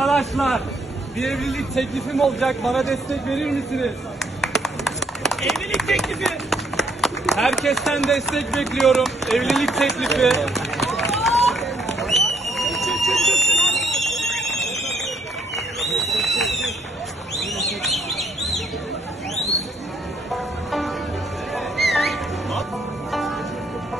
Arkadaşlar bir evlilik teklifim olacak. Bana destek verir misiniz? Evlilik teklifi. Herkesten destek bekliyorum. Evlilik teklifi.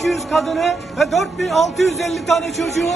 3200 kadını ve 4650 tane çocuğu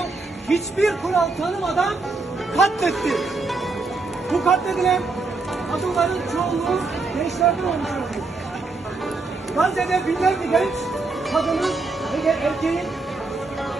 hiçbir kural tanımadan katletti. Bu katledilen kadınların çoğunluğu gençlerden oldu. Gazze'de binlerce genç kadının ve erkeğin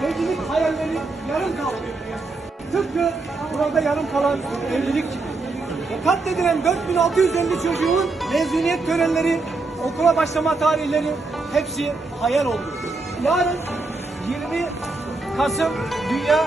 evlilik hayalleri yarım kaldı. Tıpkı burada yarım kalan evlilik gibi. Katledilen 4650 çocuğun mezuniyet törenleri, okula başlama tarihleri hepsi hayal oldu. Yarın 20 Kasım Dünya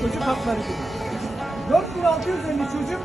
Çocuk Hakları Günü. 4650 çocuk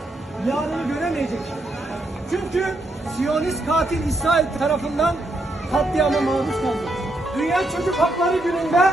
yarını göremeyecek. Çünkü Siyonist katil İsrail tarafından katliama maruz kaldı. Dünya Çocuk Hakları Günü'nde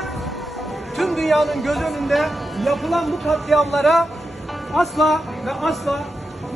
tüm dünyanın göz önünde yapılan bu katliamlara asla ve asla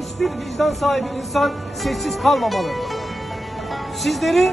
hiçbir vicdan sahibi insan sessiz kalmamalı. Sizleri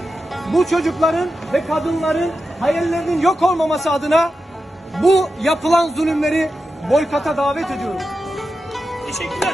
bu çocukların ve kadınların hayallerinin yok olmaması adına bu yapılan zulümleri boykota davet ediyoruz. Teşekkürler.